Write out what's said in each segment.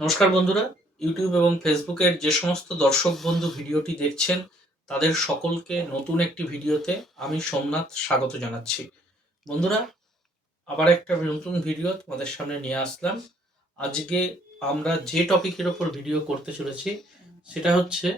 নমস্কার বন্ধুরা। ইউটিউব এবং ফেসবুকের যে সমস্ত দর্শক বন্ধু ভিডিওটি দেখছেন, তাদের সকলকে নতুন একটি ভিডিওতে আমি সোমনাথ স্বাগত জানাচ্ছি। বন্ধুরা, আবার একটা নতুন ভিডিও তোমাদের সামনে নিয়ে আসলাম। আজকে আমরা যে টপিকের ওপর ভিডিও করতে চলেছি, সেটা হচ্ছে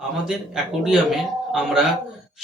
আমাদের অ্যাকোডিয়ামে আমরা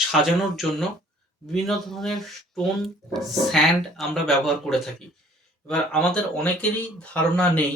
সাজানোর জন্য বিভিন্ন ধরনের স্টোন, স্যান্ড আমরা ব্যবহার করে থাকি। এবার আমাদের অনেকেরই ধারণা নেই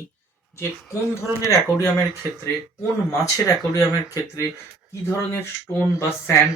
যে কোন ধরনের অ্যাকোডিয়ামের ক্ষেত্রে, কোন মাছের অ্যাকোডিয়ামের ক্ষেত্রে কি ধরনের স্টোন বা স্যান্ড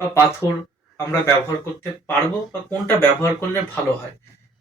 বা পাথর আমরা ব্যবহার করতে পারব বা কোনটা ব্যবহার করলে ভালো হয়?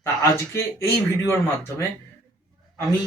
তা আজকে এই ভিডিওর মাধ্যমে আমি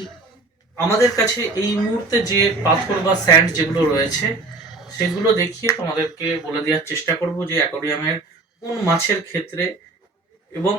আমাদের কাছে এই মুহূর্তে যে পাথর বা স্যান্ড যেগুলো রয়েছে, সেগুলো দেখিয়ে তোমাদেরকে বলে দেওয়ার চেষ্টা করব যে অ্যাকোডিয়ামের কোন মাছের ক্ষেত্রে এবং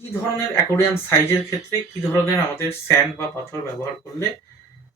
কি ধরনের অ্যাকোডিয়াম সাইজের ক্ষেত্রে কি ধরনের আমাদের স্যান্ড বা পাথর ব্যবহার করলে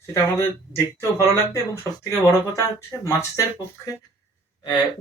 সেটা আমাদের দেখতেও ভালো লাগবে এবং সব থেকে বড় কথা হচ্ছে মাছদের পক্ষে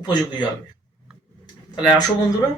উপযোগী হবে। তাহলে আসো বন্ধুরা,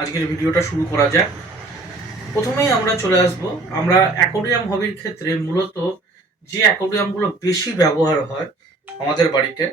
আজকের ভিডিওটা শুরু করা যাক। প্রথমেই আমরা চলে আসব। আমরা অ্যাকোডিয়াম হবির ক্ষেত্রে মূলত যে অ্যাকোডিয়ামগুলো বেশি ব্যবহার হয় আমাদের বাড়িতে,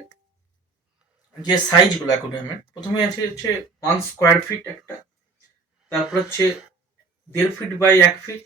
যে সাইজগুলো অ্যাকোডিয়ামের প্রথমে আছে হচ্ছে ওয়ান স্কোয়ার ফিট একটা, তারপর হচ্ছে দেড় ফিট বাই এক ফিট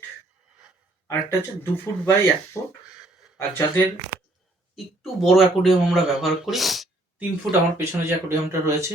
আর একটা হচ্ছে দু ফুট বাই এক ফুট আর যাদের একটু বড় অ্যাকোডিয়াম আমরা ব্যবহার করি, তিন ফুট আমার পেছনে যে অ্যাকোডিয়ামটা রয়েছে,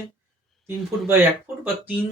তিন ফুট বাই এক ফুট বা তিন,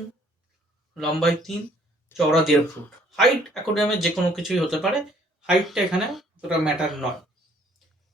লম্বায় তিন, চওড়া দেড় ফুট হাইট অ্যাকোডিয়ামের যে কোনো কিছুই হতে পারে হাইটটা এখানে অতটা ম্যাটার নয়।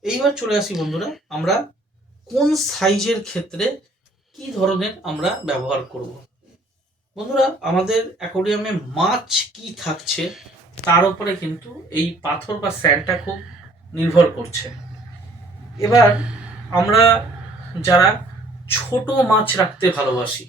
এইবার চলে আসি বন্ধুরা, আমরা কোন সাইজের ক্ষেত্রে কি ধরনের আমরা ব্যবহার করব? বন্ধুরা, আমাদের অ্যাকোডিয়ামে মাছ কি থাকছে, তার উপরে কিন্তু এই পাথর বা স্যান্ডটা খুব নির্ভর করছে। এবার আমরা যারা ছোট মাছ রাখতে ভালোবাসি,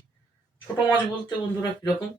ছোট মাছ বলতে বন্ধুরা কীরকম?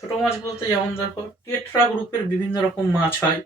ছোট মাছ বলতে যেমন দেখো, টেট্রা গ্রুপের বিভিন্ন রকম মাছ হয়।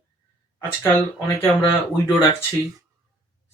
আজকাল অনেকে আমরা উইডো রাখছি,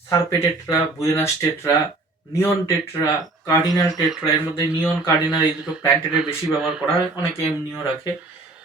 serpae tetra, Buenos tetra neon tetra cardinal tetra এর মধ্যে নিয়ন কার্ডিনাল এই দুটো প্ল্যান্টেটের বেশি ব্যবহার করা হয়, অনেকে এমনিও রাখে।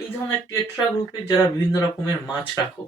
এই ধরনের টেট্রা গ্রুপের যারা বিভিন্ন রকমের মাছ রাখো,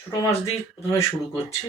ছোট মাছ দিয়ে প্রথমে শুরু করছি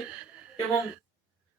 এবং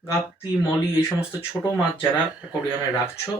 গাপ্তি মলি এই সমস্ত ছোট মাছ যারা অ্যাকোরিয়ামে রাখছো,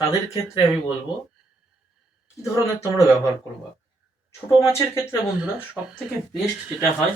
তাদের ক্ষেত্রে আমি বলব, কি ধরনের তোমরা ব্যবহার করবা? ছোট মাছের ক্ষেত্রে বন্ধুরা সব থেকে বেস্ট যেটা হয়,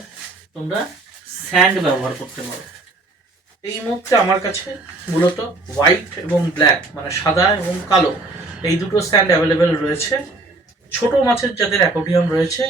তোমরা স্যান্ড ব্যবহার করতে পারো। এই মুহূর্তে আমার কাছে মূলত হোয়াইট এবং ব্ল্যাক মানে সাদা এবং কালো। এই দুটো স্যান্ড অ্যাভেলেবেল রয়েছে। ছোট মাছের যাদের অ্যাকোডিয়াম রয়েছে,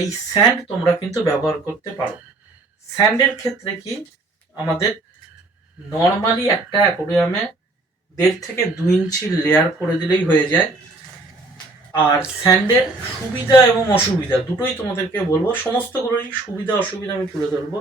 এই স্যান্ড তোমরা কিন্তু ব্যবহার করতে পারো। স্যান্ডের ক্ষেত্রে কি আমাদের নর্মালি একটা অ্যাকোডিয়ামে দেড় থেকে দু ইঞ্চি লেয়ার করে দিলেই হয়ে যায়। আর স্যান্ডের সুবিধা এবং অসুবিধা, দুটোই তোমাদেরকে বলব। সমস্তগুলোরই সুবিধা অসুবিধা আমি তুলে ধরবো।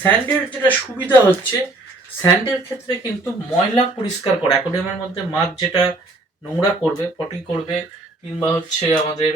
স্যান্ডের যেটা সুবিধা হচ্ছে স্যান্ডের ক্ষেত্রে কিন্তু ময়লা পরিষ্কার করে অ্যাকোডিয়ামের মধ্যে মাছ যেটা নোংরা করবে, পটি করবে, কিংবা হচ্ছে আমাদের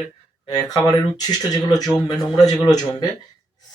খাবারের উচ্ছিষ্ট যেগুলো জমবে, নোংরা যেগুলো জমবে,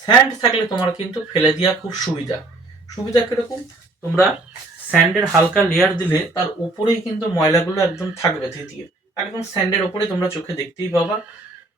স্যান্ড থাকলে তোমার কিন্তু ফেলে দেওয়া খুব সুবিধা। সুবিধা কীরকম? তোমরা স্যান্ডের হালকা লেয়ার দিলে তার উপরেই কিন্তু ময়লাগুলো একদম থাকবে থিতিয়ে একদম স্যান্ডের ওপরে তোমরা চোখে দেখতেই পাবা।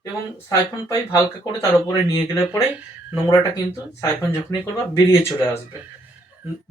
এবং সাইফন পাইপ হালকা করে তার উপরে নিয়ে গেলে পরে নোংরাটা কিন্তু সাইফন যখনই করবা বেরিয়ে চলে আসবে।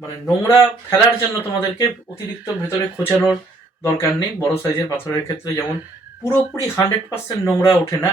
মানে নোংরা ফেলার জন্য তোমাদেরকে অতিরিক্ত ভেতরে খোঁচানোর দরকার নেই। বড় সাইজের পাথরের ক্ষেত্রে যেমন পুরোপুরি হান্ড্রেড পার্সেন্ট নোংরা ওঠে না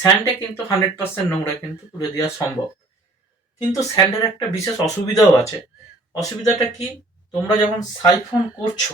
স্যান্ডে কিন্তু হান্ড্রেড পার্সেন্ট নোংরা কিন্তু তুলে দেওয়া সম্ভব। কিন্তু স্যান্ডের একটা বিশেষ অসুবিধাও আছে। অসুবিধাটা কি? তোমরা যখন সাইফন করছ,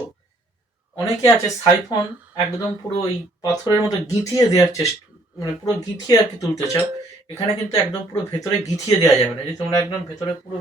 অনেকে আছে সাইফন একদম পুরো ওই পাথরের মতো গিঁথিয়ে দেওয়ার চেষ্টা মানে পুরো গিঁথিয়ে আর কি তুলতে চাও, এখানে কিন্তু একদম পুরো ভেতরে গিথিয়ে দেওয়া যাবে না। যদি তোমরা একদম ভেতরে পুরো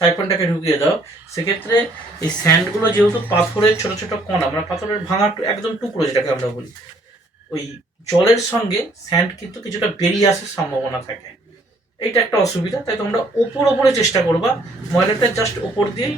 সাইফনটাকে ঢুকিয়ে দাও, সেক্ষেত্রে এই স্যান্ডগুলো যেহেতু পাথরের ছোট ছোট কণা মানে পাথরের ভাঙা একদম টুকরো যেটাকে আমরা বলি, ওই জলের সঙ্গে স্যান্ড কিন্তু কিছুটা বেরিয়ে আসার সম্ভাবনা থাকে। এইটা একটা অসুবিধা, তাই তোমরা ওপর ওপরে চেষ্টা করবা, ময়লাটা জাস্ট ওপর দিয়েই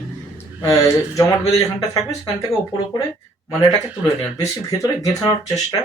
জমাট বেঁধে যেখানটা থাকবে সেখান থেকে ওপর ওপরে ময়লাটাকে তুলে নেওয়ার বেশি ভেতরে গেঁথানোর চেষ্টা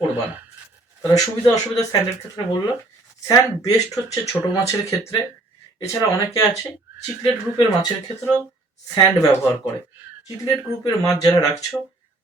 করবা না। তাহলে সুবিধা অসুবিধা স্যান্ডের ক্ষেত্রে বলল। স্যান্ড বেস্ট হচ্ছে ছোট মাছের ক্ষেত্রে। এছাড়া অনেকে আছে, চিকলেট গ্রুপের মাছের ক্ষেত্রেও স্যান্ড ব্যবহার করে। চিকলেট গ্রুপের মাছ যারা রাখছো,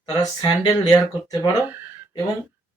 তারা স্যান্ডেল লেয়ার করতে পারো এবং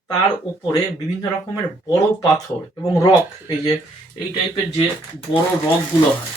তার উপরে বিভিন্ন রকমের বড় পাথর এবং রক, এই যে, এই টাইপের যে বড় রকগুলো হয়।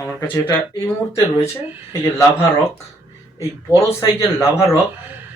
আমার কাছে এটা এই মুহূর্তে রয়েছে, এই যে লাভা রক। এই বড় সাইজের লাভা রক,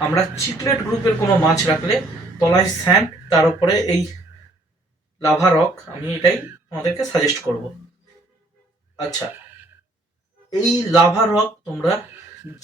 আমরা চিকলেট গ্রুপের কোনো মাছ রাখলে তলায় স্যান্ড, তার উপরে এই লাভা রক, আমি এটাই তোমাদেরকে সাজেস্ট করব। আচ্ছা এই লাভা রক তোমরা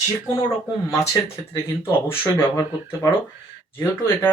যে কোনো রকম মাছের ক্ষেত্রে কিন্তু অবশ্যই ব্যবহার করতে পারো। যেহেতু এটা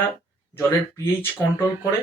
জলের পিএইচ কন্ট্রোল করে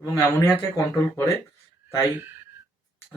এবং অ্যামোনিয়াকে কন্ট্রোল করে, তাই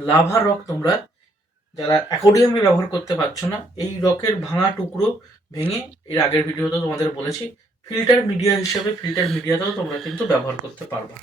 লাভা রক তোমরা যারা অ্যাকোডিয়ামে ব্যবহার করতে পারছ না, এই রকের ভাঙা টুকরো ভেঙে, এর আগের ভিডিওতে তোমাদের বলেছি ফিল্টার মিডিয়া হিসেবে ফিল্টার মিডিয়াতেও তোমরা কিন্তু ব্যবহার করতে পারবা।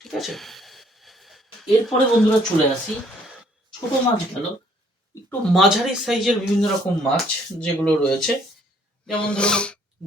ঠিক আছে? এরপরে বন্ধুরা চলে আসি। ছোট মাছ গেল। একটু মাঝারি সাইজের বিভিন্ন রকম মাছ যেগুলো রয়েছে, যেমন ধরো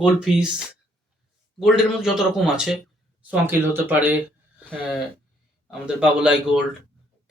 গোল্ড ফিস গোল্ডের মধ্যে যত রকম আছে সোয়াঙ্কিল হতে পারে আমাদের বাবুলাই গোল্ড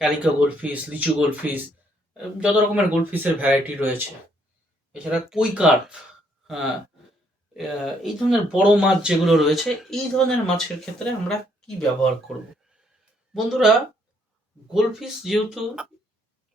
ক্যারিকা গোল্ড ফিস লিচু গোল্ড ফিস যত রকমের গোল্ড ফিসের ভ্যারাইটি রয়েছে। এছাড়া কই হ্যাঁ এই ধরনের বড় মাছ যেগুলো রয়েছে, এই ধরনের মাছের ক্ষেত্রে আমরা কি ব্যবহার করব? বন্ধুরা গোল্ডফিশ যেহেতু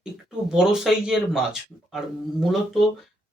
একটু বড় সাইজের মাছ আর মূলত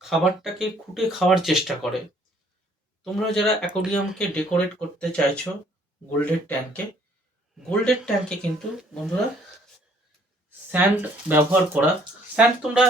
খাবারটাকে খুঁটে খাওয়ার চেষ্টা করে, তোমরা যারা অ্যাকোডিয়ামকে ডেকোরেট করতে চাইছো, গোল্ডের ট্যাঙ্কে গোল্ডের ট্যাঙ্কে কিন্তু বন্ধুরা স্যান্ড ব্যবহার করা, স্যান্ড তোমরা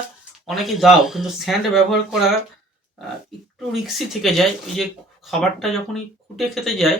অনেকে দাও, কিন্তু স্যান্ড ব্যবহার করা একটু রিক্সি থেকে যায়। এই যে খাবারটা যখনই খুঁটে খেতে যায়,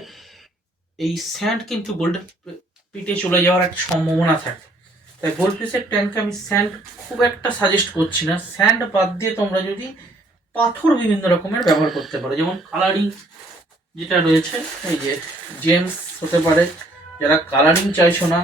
এই স্যান্ড কিন্তু গোল্ডের পিঠে চলে যাওয়ার একটা সম্ভাবনা থাকে। তাই গোল্ড পিসের ট্যাঙ্কে আমি স্যান্ড খুব একটা সাজেস্ট করছি না। স্যান্ড বাদ দিয়ে তোমরা যদি পাথর বিভিন্ন রকমের ব্যবহার করতে পারো, যেমন কালারিং যেটা রয়েছে, এই যে জেমস হতে পারে, যারা কালারিং চাইছো না,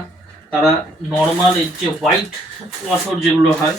তারা নর্মাল এই যে হোয়াইট পাথর যেগুলো হয়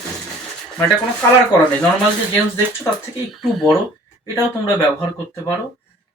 মানে এটা কোনো কালার করা নেই। নর্মাল যে জেমস দেখছ, তার থেকে একটু বড়। এটাও তোমরা ব্যবহার করতে পারো।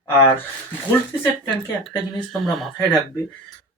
আর গোল্ড ফিসের ট্যাঙ্কে একটা জিনিস তোমরা মাথায় রাখবে,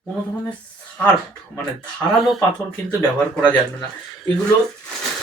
কোনো ধরনের শার্প মানে ধারালো পাথর কিন্তু ব্যবহার করা যাবে না। এগুলো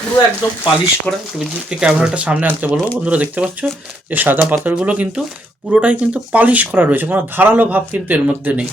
পুরো একদম পালিশ করা। তুমি ক্যামেরাটা সামনে আনতে বলব। বন্ধুরা দেখতে পাচ্ছ যে সাদা পাথরগুলো কিন্তু পুরোটাই কিন্তু পালিশ করা রয়েছে। কোনো ধারালো ভাব কিন্তু এর মধ্যে নেই।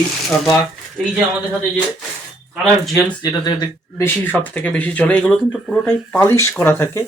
এই, বা এই যে আমাদের হাতে যে কালার জেমস যেটা বেশি সব থেকে বেশি চলে, এগুলো কিন্তু পুরোটাই পালিশ করা থাকে।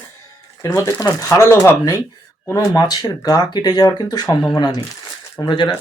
এর মধ্যে কোনো ধারালো ভাব নেই, কোনো মাছের গা কেটে যাওয়ার কিন্তু সম্ভাবনা নেই। তোমরা যারা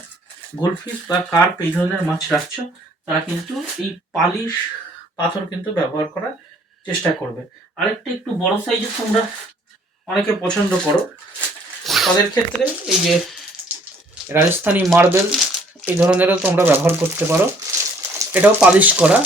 গোলফিশ বা কার্প এই ধরনের মাছ রাখছো, তারা কিন্তু এই পালিশ পাথর কিন্তু ব্যবহার করার চেষ্টা করবে। আরেকটা একটু বড় সাইজের তোমরা অনেকে পছন্দ করো, তাদের ক্ষেত্রে এই যে রাজস্থানি মার্বেল এই ধরনেরও তোমরা ব্যবহার করতে পারো। এটাও পালিশ করা।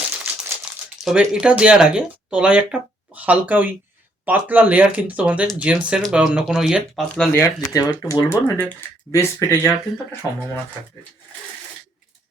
তবে এটা দেওয়ার আগে তলায় একটা হালকা ওই পাতলা লেয়ার কিন্তু তোমাদের জেমসের বা অন্য কোনো ইয়ের পাতলা লেয়ার দিতে হবে, একটু বলব নাহলে বেশ ফেটে যাওয়ার কিন্তু একটা সম্ভাবনা থাকবে।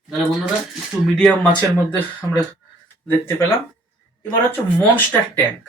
তাহলে বন্ধুরা, একটু মিডিয়াম মাছের মধ্যে আমরা দেখতে পেলাম। এবার হচ্ছে মনস্টার ট্যাঙ্ক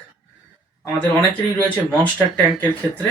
আমাদের অনেকেরই রয়েছে মনস্টার ট্যাঙ্কের ক্ষেত্রে।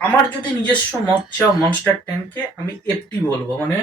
আমার যদি নিজস্ব মত চাও মনস্টার ট্যাঙ্কে আমি একটি বলব মানে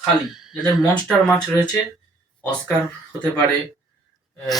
খালি। যাদের মনস্টার মাছ রয়েছে অস্কার হতে পারে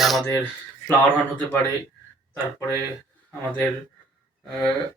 আমাদের ফ্লাওয়ার হান হতে পারে, তারপরে আমাদের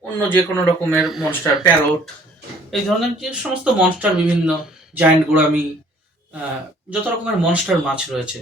অন্য যে কোনো রকমের মনস্টার প্যারট এই ধরনের যে সমস্ত মনস্টার বিভিন্ন জায়েন্ট গোড়ামি যত রকমের মনস্টার মাছ রয়েছে।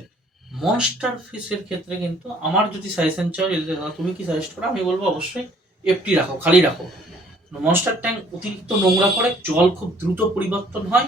মনস্টার ফিশের ক্ষেত্রে কিন্তু আমার যদি সাজেশন চাও, যদি তুমি কি সাজেস্ট করো, আমি বলব অবশ্যই এফটি রাখো, খালি রাখো। মনস্টার ট্যাঙ্ক অতিরিক্ত নোংরা করে, জল খুব দ্রুত পরিবর্তন হয়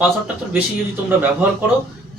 পাথর টাথর বেশি যদি তোমরা ব্যবহার করো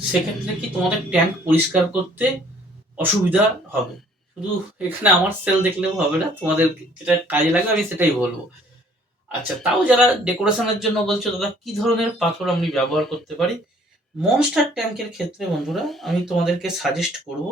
সেক্ষেত্রে কি তোমাদের ট্যাঙ্ক পরিষ্কার করতে অসুবিধা হবে? শুধু এখানে আমার সেল দেখলেও হবে না, তোমাদের যেটা কাজে লাগে আমি সেটাই বলব। আচ্ছা তাও যারা ডেকোরেশনের জন্য বলছো দাদা কি ধরনের পাথর আমি ব্যবহার করতে পারি? মনস্টার ট্যাঙ্কের ক্ষেত্রে বন্ধুরা, আমি তোমাদেরকে সাজেস্ট করব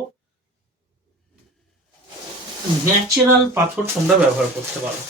ন্যাচারাল পাথর তোমরা ব্যবহার করতে পারো।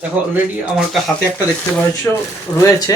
দেখো অলরেডি আমার হাতে একটা দেখতে পাচ্ছ, রয়েছে।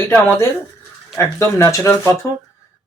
এইটা আমাদের একদম ন্যাচারাল পাথর।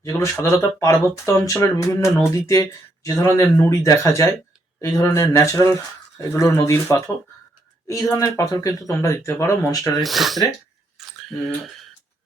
যেগুলো সাধারণত পার্বত্য অঞ্চলের বিভিন্ন নদীতে যে ধরনের নুড়ি দেখা যায়, এই ধরনের ন্যাচারাল এগুলো নদীর পাথর, এই ধরনের পাথর কিন্তু তোমরা দিতে পারো মনস্টারের ক্ষেত্রে।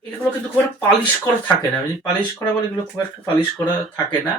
এগুলো কিন্তু খুব একটা পালিশ করা থাকে না। পালিশ করা বলে এগুলো খুব একটা পালিশ করা থাকে না।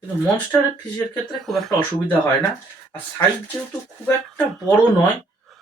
কিন্তু মনস্টারের ফিশের ক্ষেত্রে খুব একটা অসুবিধা হয় না। আর সাইজ যেহেতু খুব একটা বড় নয়,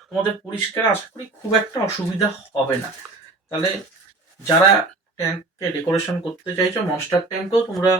তোমাদের পরিষ্কার আশা করি খুব একটা অসুবিধা হবে না। তাহলে যারা ট্যাঙ্ককে ডেকোরেশন করতে চাইছো মনস্টার ট্যাঙ্কও তোমরা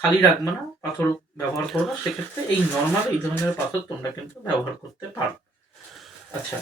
খালি রাখবে না, পাথর ব্যবহার করবে সেক্ষেত্রে এই নর্মাল এই ধরনের পাথর তোমরা কিন্তু ব্যবহার করতে পারো। আচ্ছা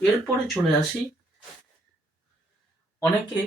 এরপরে চলে আসি। অনেকে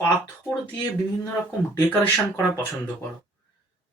পাথর দিয়ে বিভিন্ন রকম ডেকোরেশন করা পছন্দ করো।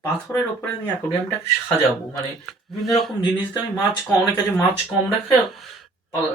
পাথরের ওপরে আমি অ্যাকোরিয়ামটাকে সাজাবো মানে বিভিন্ন রকম জিনিস দিয়ে আমি মাছ কম অনেক আছে মাছ কম রেখে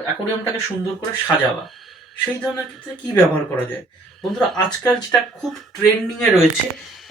অ্যাকোরিয়ামটাকে সুন্দর করে সাজাবা। সেই ধরনের ক্ষেত্রে কি ব্যবহার করা যায়? বন্ধুরা, আজকাল যেটা খুব ট্রেন্ডিং এ রয়েছে,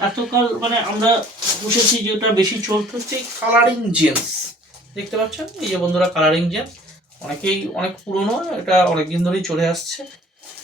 এতকাল মানে আমরা বুঝেছি যেটা বেশি চলতে হচ্ছে কালারিং জেমস দেখতে পাচ্ছেন? এই যে বন্ধুরা কালারিং জেমস অনেকেই, অনেক পুরনো, এটা অনেকদিন ধরেই চলে আসছে।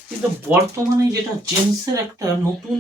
কিন্তু বর্তমানে যেটা জেমসের একটা নতুন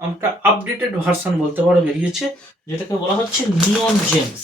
একটা আপডেটেড ভার্সন বলতে পারো, বেরিয়েছে, যেটাকে বলা হচ্ছে নিয়ন জেমস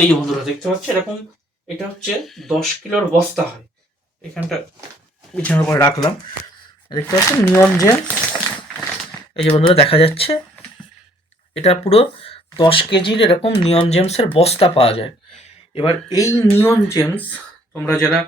এই বন্ধুরা, দেখতে পাচ্ছ এরকম, এটা হচ্ছে দশ কিলোর বস্তা হয়। এখানটা বিছানার উপরে রাখলাম। দেখতে পাচ্ছেন নিয়ন জেমস এই যে বন্ধুরা দেখা যাচ্ছে, এটা পুরো দশ কেজির এরকম নিয়ন জেমসের বস্তা পাওয়া যায়। এবার এই নিয়ন জেমস, তোমরা যারা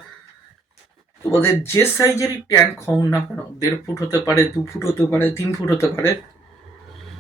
তোমাদের যে সাইজেরই ট্যাঙ্ক হও না কেন, দেড় ফুট হতে পারে, দু ফুট হতে পারে, তিন ফুট হতে পারে,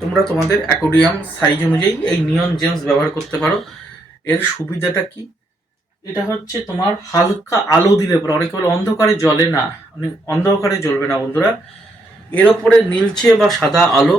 তোমরা তোমাদের অ্যাকোডিয়াম সাইজ অনুযায়ী এই নিয়ন জেমস ব্যবহার করতে পারো। এর সুবিধাটা কি? এটা হচ্ছে তোমার হালকা আলো দিলে পরে। অনেকে বলে অন্ধকারে জ্বলে না। মানে অন্ধকারে জ্বলবে না বন্ধুরা। এর ওপরে নীলচে বা সাদা আলো,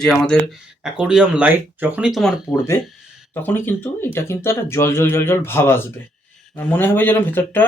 যে আমাদের অ্যাকোডিয়াম লাইট যখনই তোমার পড়বে, তখনই কিন্তু এটা কিন্তু একটা জল জল জল জল ভাব আসবে। মনে হবে যেন ভেতরটা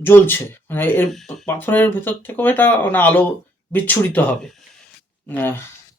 জ্বলছে। মানে এর পাথরের ভেতর থেকেও এটা মানে আলো বিচ্ছুরিত হবে।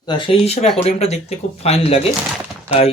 তা সেই হিসেবে অ্যাকোরিয়ামটা দেখতে খুব ফাইন লাগে। তাই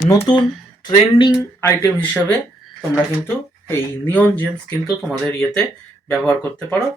নতুন ট্রেন্ডিং আইটেম হিসেবে তোমরা কিন্তু এই নিয়ন জেমস কিন্তু তোমাদের ইয়েতে ব্যবহার করতে পারো।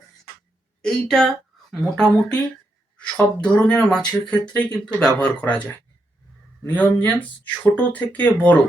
এইটা মোটামুটি সব ধরনের মাছের ক্ষেত্রেই কিন্তু ব্যবহার করা যায়। নিয়ন জেমস ছোট থেকে বড়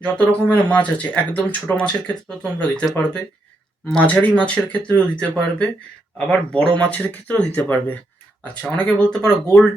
যত রকমের মাছ আছে, একদম ছোট মাছের ক্ষেত্রেও তোমরা দিতে পারবে, মাঝারি মাছের ক্ষেত্রেও দিতে পারবে, আবার বড় মাছের ক্ষেত্রেও দিতে পারবে। আচ্ছা অনেকে বলতে পারো গোল্ড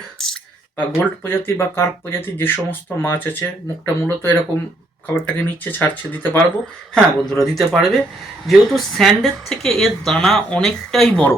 বা গোল্ড প্রজাতি বা কার্প প্রজাতির যে সমস্ত মাছ আছে, মুখটা মূলত এরকম খাবারটাকে নিচ্ছে ছাড়ছে, দিতে পারব? হ্যাঁ বন্ধুরা, দিতে পারবে। যেহেতু স্যান্ডের থেকে এর দানা অনেকটাই বড়।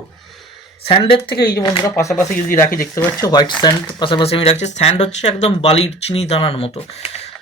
স্যান্ডের থেকে এই যে বন্ধুরা, পাশাপাশি যদি রাখি, দেখতে পাচ্ছ, হোয়াইট স্যান্ড পাশাপাশি আমি রাখছি। স্যান্ড হচ্ছে একদম বালির চিনি দানার মতো।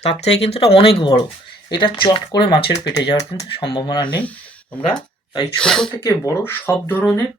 তার থেকে কিন্তু এটা অনেক বড়। এটা চট করে মাছের পেটে যাওয়ার কিন্তু সম্ভাবনা নেই তোমরা। তাই ছোট থেকে বড় সব ধরনের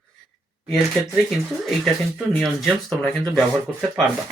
এর ক্ষেত্রে কিন্তু এইটা কিন্তু নিয়ন জেমস তোমরা কিন্তু ব্যবহার করতে পারবা।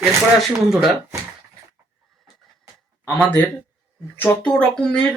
এরপরে আসি বন্ধুরা, আমাদের যত রকমের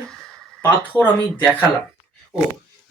পাথর আমি দেখালাম, ও,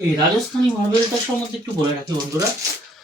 এই রাজস্থানী মার্বেলটা সম্বন্ধে একটু বলে রাখি বন্ধুরা।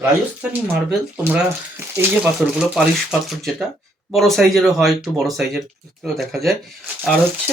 রাজস্থানী মার্বেল, তোমরা এই যে পাথরগুলো, পালিশ পাথর যেটা, বড় সাইজেরও হয়, একটু বড় সাইজের দেখা যায়। আর হচ্ছে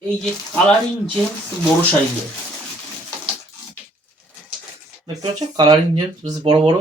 এই যে কালারিং জেমস বড় সাইজের। দেখতে পাচ্ছ কালারিং জেমস বেশ বড় বড়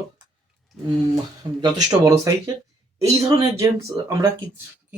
যথেষ্ট বড় সাইজের এই ধরনের জেমস আমরা কি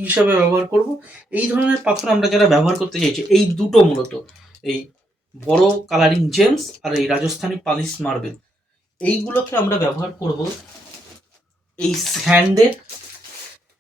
হিসাবে ব্যবহার করব? এই ধরনের পাথর আমরা যারা ব্যবহার করতে চাইছি, এই দুটো মূলত। এই বড় কালারিং জেমস আর এই রাজস্থানী পালিশ মার্বেল এইগুলোকে আমরা ব্যবহার করব এই স্যান্ডে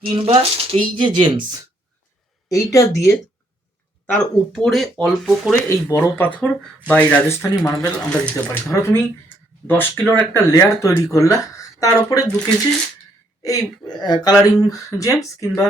কিংবা এই যে জেমস এইটা দিয়ে তার উপরে অল্প করে এই বড় পাথর বা এই রাজস্থানী মার্বেল আমরা দিতে পারি। ধরো তুমি দশ কিলোর একটা লেয়ার তৈরি করলা। তার উপরে দু কেজি এই কালারিং জেমস কিংবা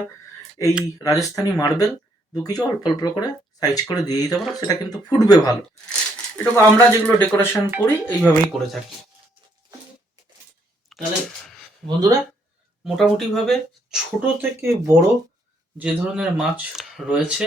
এই রাজস্থানী মার্বেল দু কেজি অল্প অল্প করে সাইজ করে দিয়ে দিতে পারো, সেটা কিন্তু ফুটবে ভালো। এটা আমরা যেগুলো ডেকোরেশন করি, এইভাবেই করে থাকি। তাহলে বন্ধুরা, মোটামুটিভাবে ছোট থেকে বড় যে ধরনের মাছ রয়েছে,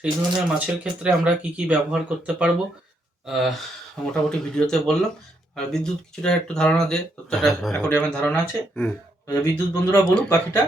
সেই ধরনের মাছের ক্ষেত্রে আমরা কি কি ব্যবহার করতে পারব মোটামুটি ভিডিওতে বললাম। আর বিদ্যুৎ কিছুটা একটু ধারণা দে ততটা হ্যাঁ, হ্যাঁ, অ্যাকোরিয়ামের ধারণা আছে। বিদ্যুৎ বন্ধুরা বলুক বাকিটা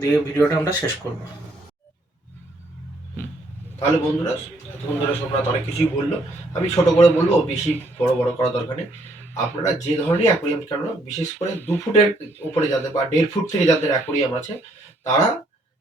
দিয়ে ভিডিওটা আমরা শেষ করব। তাহলে বন্ধুরা বন্ধুরা সোমনাথ অনেক কিছুই বলল। আমি ছোট করে বলব বেশি বড় বড় করা দরকার নেই। আপনারা যে ধরনের অ্যাকোরিয়াম কেন বিশেষ করে দু ফুটের উপরে যাদের বা দেড় ফুট থেকে যাদের অ্যাকোরিয়াম আছে তারা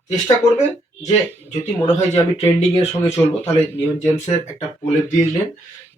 চেষ্টা করবে যে যদি মনে হয় যে আমি ট্রেন্ডিং এর সঙ্গে চলবো, তাহলে নিয়ন জেমসের একটা প্রলেপ দিয়ে দিলেন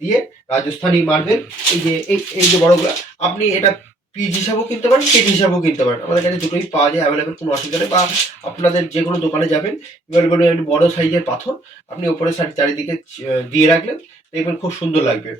দিয়ে রাজস্থানি মার্বেল এই যে, এই এই যে বড়গুলো, আপনি এটা পিস হিসাবেও কিনতে পারেন কেজি হিসাবেও কিনতে পারেন। আমাদের কাছে দুটোই পাওয়া যায় অ্যাভেলেবেল কোনো অসুবিধা নেই, বা আপনাদের যে কোনো দোকানে যাবেন এবার একটু বড় সাইজের পাথর, আপনি ওপরে সাইড চারিদিকে দিয়ে রাখলেন, দেখবেন খুব সুন্দর লাগবে।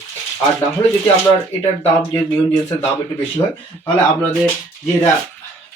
আর না হলে যদি আপনার এটার দাম, যে নিয়ন জেন্সের দাম একটু বেশি হয়, তাহলে আপনাদের যে এরা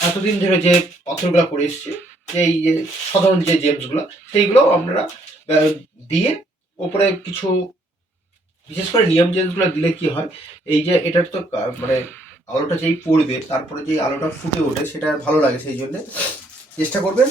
এতদিন ধরে যে পাথরগুলো করে এসছে এই যে সাধারণ যে জেমসগুলো সেইগুলো আপনারা দিয়ে ওপরে কিছু বিশেষ করে নিয়ম জেমসগুলো দিলে কি হয়, এই যে এটার তো মানে আলোটা যেই পড়বে, তারপরে যে আলোটা ফুটে ওঠে সেটা ভালো লাগে সেই জন্যে চেষ্টা করবেন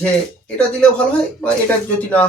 যে এটা দিলেও ভালো হয় বা এটা যদি না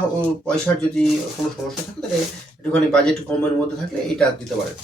পয়সার যদি কোনো সমস্যা থাকে তাহলে একটুখানি বাজেট কমের মধ্যে থাকলে এটা দিতে পারেন।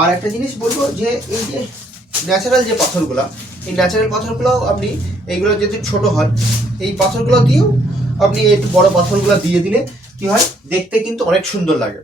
আর একটা জিনিস বলব যে এই যে ন্যাচারাল যে পাথরগুলো, এই ন্যাচারাল পাথরগুলো আপনি এইগুলো যদি ছোট হয়, এই পাথরগুলো দিয়েও আপনি একটু বড় পাথরগুলো দিয়ে দিলে কি হয়? দেখতে কিন্তু অনেক সুন্দর লাগে।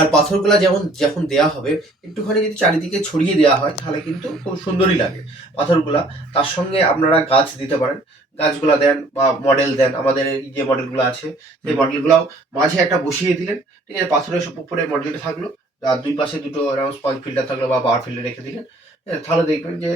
আর পাথরগুলো যেমন যখন দেয়া হবে, একটুখানি যদি চারিদিকে ছড়িয়ে দেওয়া হয়, তাহলে কিন্তু খুব সুন্দরই লাগে পাথরগুলা। তার সঙ্গে আপনারা গাছ দিতে পারেন। গাছগুলা দেন বা মডেল দেন। আমাদের যে মডেলগুলো আছে, সেই মডেলগুলাও মাঝে একটা বসিয়ে দিলেন, ঠিক আছে? পাথরের উপরে মডেলটা থাকল, আর দুই পাশে দুটো এরকম স্পঞ্জ ফিল্টার থাকল বা পাওয়ার ফিল্টার রেখে দিলেন। তাহলে দেখবেন যে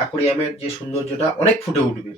অ্যাকোরিয়ামের যে সৌন্দর্যটা অনেক ফুটে উঠবে।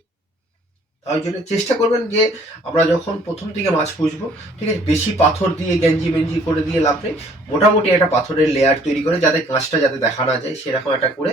তাই জন্য চেষ্টা করবেন যে, আমরা যখন প্রথম থেকে মাছ পুষবো, ঠিক আছে, বেশি পাথর দিয়ে গেঞ্জি মেঞ্জি করে দিয়ে লাভ নেই। মোটামুটি একটা পাথরের লেয়ার তৈরি করে, যাতে গাছটা যাতে দেখা না যায়, সেরকম একটা করে।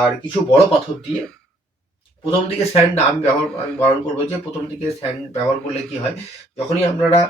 আর কিছু বড় পাথর দিয়ে, প্রথম দিকে স্যান্ড আমি ব্যবহার, আমি বারণ করব যে, প্রথম দিকে স্যান্ড ব্যবহার করলে কি হয়, যখনই আপনারা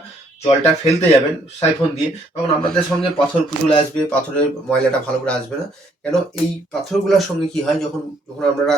জলটা ফেলতে যাবেন সাইফোন দিয়ে, তখন আপনাদের সঙ্গে পাথর পুতুল আসবে, পাথরের ময়লাটা ভালো করে আসবে না। কেন এই পাথরগুলোর সঙ্গে কি হয়, যখন যখন আপনারা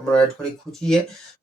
আমরা একটুখানি খুঁচিয়ে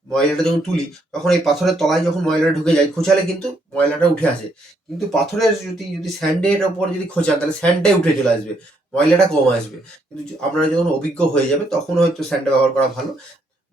ময়লাটা যখন তুলি, তখন এই পাথরের তলায় যখন ময়লাটা ঢুকে যায়, খোঁচালে কিন্তু ময়লাটা উঠে আসে। কিন্তু পাথরের যদি যদি স্যান্ডের ওপর যদি খোঁচান, তাহলে স্যান্ডটাই উঠে চলে আসবে, ময়লাটা কম আসবে। কিন্তু আপনারা যখন অভিজ্ঞ হয়ে যাবে, তখন হয়তো স্যান্ডটা ব্যবহার করা ভালো।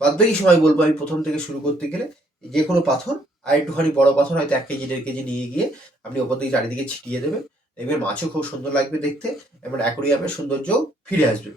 বাদ বাকি সময় বলব আমি প্রথম থেকে শুরু করতে গেলে, যে কোনো পাথর আর একটুখানি বড় পাথর হয়তো এক কেজি, দেড় কেজি নিয়ে গিয়ে আপনি ওপর দিকে চারিদিকে ছিটিয়ে দেবেন। দেখবেন মাছও খুব সুন্দর লাগবে দেখতে, এবং অ্যাকোরিয়ামের সৌন্দর্য ফিরে আসবে।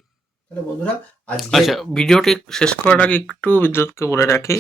তাহলে বন্ধুরা আচ্ছা ভিডিওটি শেষ করার আগে একটু বিদ্যুৎকে বলে রাখি।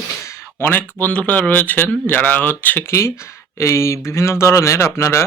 অনেক বন্ধুরা রয়েছেন যারা হচ্ছে কি এই বিভিন্ন ধরনের আপনারা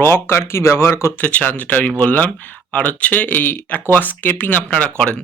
রক আর কি ব্যবহার করতে চান, যেটা আমি বললাম, আর হচ্ছে এই অ্যাকোয়াস্কেপিং আপনারা করেন।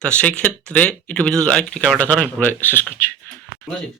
তা সেক্ষেত্রে, একটু বিদ্যুৎ, আরেকটি ক্যামেরাটা ধরো, আমি শেষ করছি। বুঝেছিস?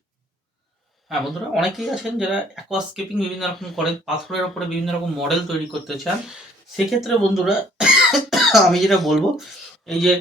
হ্যাঁ বন্ধুরা, অনেকেই আছেন যারা অ্যাকোয়াস্কেপিং বিভিন্ন রকম করেন পাথরের উপরে বিভিন্ন রকম মডেল তৈরি করতে চান। সেক্ষেত্রে বন্ধুরা, আমি যেটা বলব, এই যে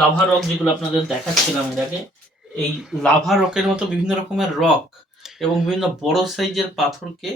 লাভা রক যেগুলো আপনাদের দেখাচ্ছিলাম এটাকে এই লাভা রকের মতো বিভিন্ন রকমের রক এবং বিভিন্ন বড় সাইজের পাথরকে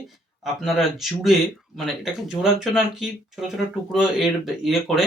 আপনারা জুড়ে মানে এটাকে জোড়ার জন্য আর কি ছোট ছোট টুকরো এর ইয়ে করে,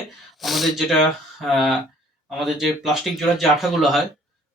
আমাদের যেটা আমাদের যে প্লাস্টিক জোড়ার যে আঠাগুলো হয়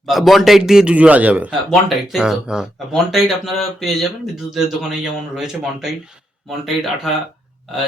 বনটাইট দিয়ে জোড়া যাবে। হ্যাঁ বনটাইট তাই তো? হ্যাঁ বনটাইট আপনারা পেয়ে যাবেন বিদ্যুতের দোকানে যেমন রয়েছে বনটাইট বনটাইট আঠা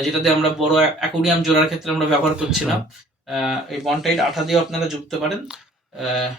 যেটাতে আমরা বড় অ্যাকোরিয়াম জোড়ার ক্ষেত্রে আমরা ব্যবহার করছিলাম। এই বনটাইট আঠা দিয়েও আপনারা জুড়তে পারেন। আহ,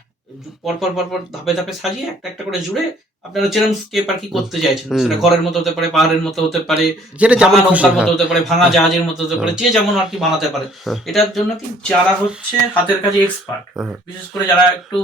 পরপর পরপর ধাপে ধাপে সাজিয়ে একটা একটা করে জুড়ে আপনারা যেরকম স্কেপ আর কি করতে চাইছেন সেটা ঘরের মতো হতে পারে পাহাড়ের মতো হতে পারে যেটা ভাঙা নৌকার মতো হ্যাঁ। হতে পারে ভাঙা জাহাজের মতো হতে পারে যে যেমন আর কি বানাতে পারে। হ্যাঁ। এটার জন্য কি যারা হচ্ছে হাতের কাজে এক্সপার্ট হ্যাঁ। বিশেষ করে যারা একটু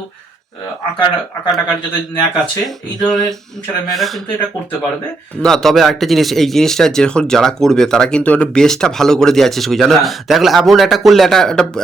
আঁকার আঁকা টাকার যাদের ন্যাক আছে এই ধরনের ছেলেমেয়েরা কিন্তু এটা করতে পারবে না তবে একটা জিনিস এই জিনিসটা যখন যারা করবে তারা কিন্তু একটা বেসটা ভালো করে দেওয়ার চেষ্টা করবে জানো হ্যাঁ। দেখলে এমন একটা করলে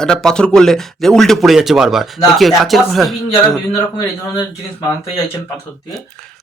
একটা পাথর করলে যে উল্টে পড়ে যাচ্ছে বারবার কাচের aquascaping যারা হ্যাঁ। বিভিন্ন রকমের এই ধরনের জিনিস বানাতে চাইছেন পাথর দিয়ে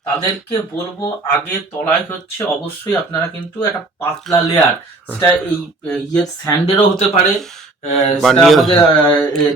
তাদেরকে বলব আগে তলায় হচ্ছে অবশ্যই আপনারা কিন্তু একটা পাতলা লেয়ার সেটা এই ইয়ে স্যান্ডেরও হতে পারে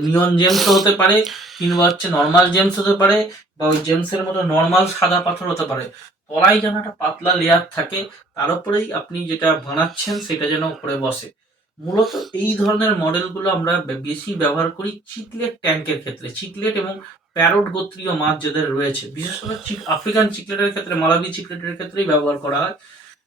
নিয়ন জেমসও হতে পারে কিংবা হচ্ছে নর্মাল জেমস হতে পারে বা ওই জেমসের মতো নর্মাল সাদা পাথর হতে পারে। তলায় যেন একটা পাতলা লেয়ার থাকে তার উপরেই আপনি যেটা বানাচ্ছেন সেটা যেন উপরে বসে। মূলত এই ধরনের মডেলগুলো আমরা বেশি ব্যবহার করি চিকলেট ট্যাঙ্কের ক্ষেত্রে। চিকলেট এবং প্যারোট গোত্রীয় মাছ যাদের রয়েছে বিশেষ করে চিক- আফ্রিকান চিকলেটের ক্ষেত্রে মালাবি চিকলেটের ক্ষেত্রেই ব্যবহার করা হয়।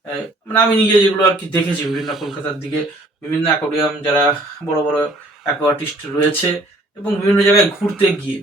আহ, মানে আমি নিজে যেগুলো আর কি দেখেছি বিভিন্ন কলকাতার দিকে বিভিন্ন অ্যাকোরিয়াম যারা বড় বড় অ্যাকোয়ার্টিস্ট রয়েছে এবং বিভিন্ন জায়গায় ঘুরতে গিয়ে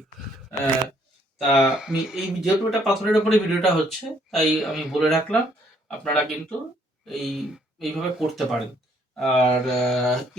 তা আমি এই যেহেতু এটা পাথরের উপরে ভিডিওটা হচ্ছে, তাই আমি বলে রাখলাম, আপনারা কিন্তু এই, এইভাবে করতে পারেন। আর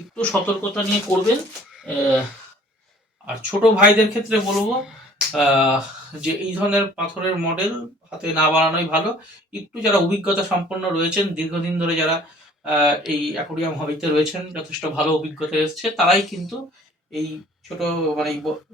একটু সতর্কতা নিয়ে করবেন আর ছোট ভাইদের ক্ষেত্রে বলব যে এই ধরনের পাথরের মডেল হাতে না বানানোই ভালো। একটু যারা অভিজ্ঞতা সম্পন্ন রয়েছেন, দীর্ঘদিন ধরে যারা এই অ্যাকোরিয়াম হবিতে রয়েছেন, যথেষ্ট ভালো অভিজ্ঞতা এসছে। তারাই কিন্তু এই ছোট মানে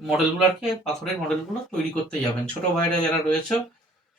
মডেলগুলোকে, পাথরের মডেলগুলো তৈরি করতে যাবেন। ছোট ভাইরা যারা রয়েছে,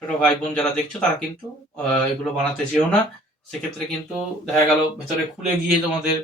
ছোট ভাই বোন যারা দেখছ, তারা কিন্তু এগুলো বানাতে যেও না। সেক্ষেত্রে কিন্তু দেখা গেল, ভেতরে খুলে গিয়ে তোমাদের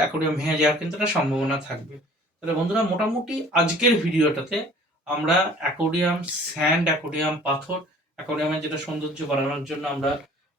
অ্যাকোরিয়াম ভেঙে যাওয়ার কিন্তু একটা সম্ভাবনা থাকবে। তাহলে বন্ধুরা, মোটামুটি আজকের ভিডিওটাতে আমরা অ্যাকোরিয়াম স্যান্ড, অ্যাকোরিয়াম পাথর, অ্যাকোরিয়ামের যেটা সৌন্দর্য বাড়ানোর জন্য আমরা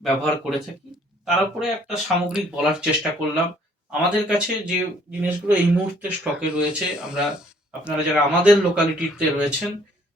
ব্যবহার করে থাকি। তার উপরে একটা সামগ্রিক বলার চেষ্টা করলাম। আমাদের কাছে যে জিনিসগুলো এই মুহূর্তে স্টকে রয়েছে, আমরা আপনারা যারা আমাদের লোকালিটিতে রয়েছেন,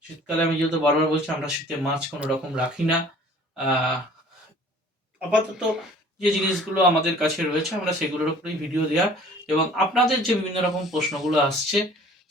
শীতকালে আমি যেহেতু বারবার বলছি, আমরা শীতে মাছ কোনো রকম রাখি না। আপাতত যে জিনিসগুলো আমাদের কাছে রয়েছে, আমরা সেগুলোর উপরেই ভিডিও দেওয়ার এবং আপনাদের যে বিভিন্ন রকম প্রশ্নগুলো আসছে,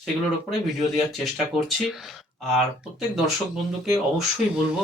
সেগুলোর উপরে ভিডিও দেওয়ার চেষ্টা করছি। আর প্রত্যেক দর্শক বন্ধুকে অবশ্যই বলব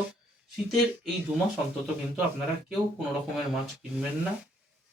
শীতের এই দু মাস অন্তত কিন্তু আপনারা কেউ কোনো রকমের মাছ কিনবেন না।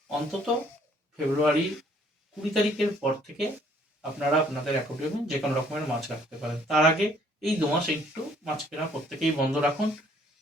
অন্তত ফেব্রুয়ারি কুড়ি তারিখের পর থেকে আপনারা আপনাদের অ্যাকোরিয়ামে যে কোনো রকমের মাছ রাখতে পারেন। তার আগে এই দু মাস একটু মাছ কেনা প্রত্যেকেই বন্ধ রাখুন।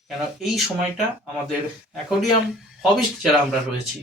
কেন এই সময়টা আমাদের অ্যাকোরিয়াম হবিস্ট যারা আমরা রয়েছি,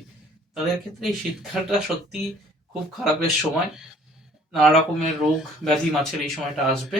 তাদের ক্ষেত্রে এই শীতকালটা সত্যি খুব খারাপের সময়। নানা রকমের রোগ ব্যাধি মাছের এই সময়টা আসবে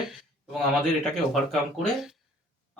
এবং আমাদের এটাকে ওভারকাম করে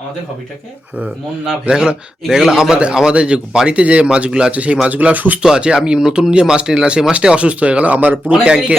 আমাদের হবিটাকে হ্যাঁ। মন না দেখা ভেঙে গেলো এগিয়ে দেখা গেলো যেতে আমাদের আমাদের যে বাড়িতে যে মাছগুলো আছে সেই মাছগুলো সুস্থ আছে। আমি নতুন যে মাছটা নিলাম সেই মাছটাই অসুস্থ হয়ে গেল। আমার পুরো ট্যাঙ্কে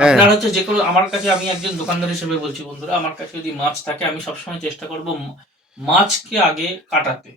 হ্যাঁ। আপনার হচ্ছে যে কোনো আমার কাছে আমি একজন দোকানদার হিসেবে বলছি বন্ধুরা আমার কাছে যদি মাছ থাকে আমি সবসময় চেষ্টা করব মাছকে আগে কাটাতে।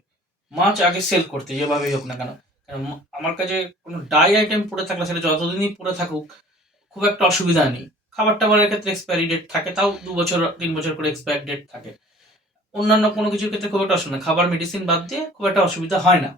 মাছ আগে সেল করতে যেভাবেই হোক না কেন। কারণ আমার কাছে কোনো ডাই আইটেম পড়ে থাকলে সেটা যতদিনই পড়ে থাকুক খুব একটা অসুবিধা নেই। খাবার টাবারের ক্ষেত্রে এক্সপায়ারি ডেট থাকে তাও দু বছর তিন বছর করে এক্সপায়ার ডেট থাকে। অন্যান্য কোনো কিছুর ক্ষেত্রে খুব একটা অসুবিধা খাবার মেডিসিন বাদ দিয়ে খুব একটা অসুবিধা হয় না।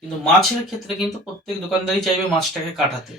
কিন্তু মাছের ক্ষেত্রে কিন্তু প্রত্যেক দোকানদারই চাইবে মাছটাকে কাটাতে।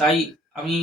তাই আমি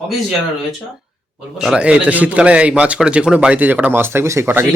হবিস যারা রয়েছে তারা এই শীতকালে এই মাছ কটা যে কোনো বাড়িতে যে কটা মাছ থাকবে সেই কটাকে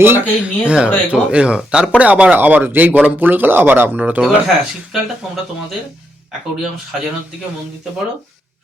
নিয়ে হ্যাঁ তো হ্যাঁ তারপরে আবার আবার যেই গরম পড়ে গেলো আবার আপনারা তোমরা হ্যাঁ শীতকালটা তোমরা তোমাদের অ্যাকোরিয়াম সাজানোর দিকে মন দিতে পারো।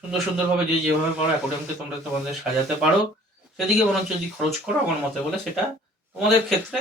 সুন্দর সুন্দরভাবে যে যেভাবে পারো অ্যাকোরিয়ামকে তোমরা তোমাদের সাজাতে পারো। সেদিকে বরঞ্চ যদি খরচ করো আমার মতে বলে সেটা তোমাদের ক্ষেত্রে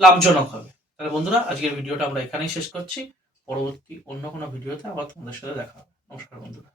লাভজনক হবে। তাহলে বন্ধুরা, আজকের ভিডিওটা আমরা এখানেই শেষ করছি। পরবর্তী অন্য কোনো ভিডিওতে আবার তোমাদের সাথে দেখা হবে। নমস্কার বন্ধুরা।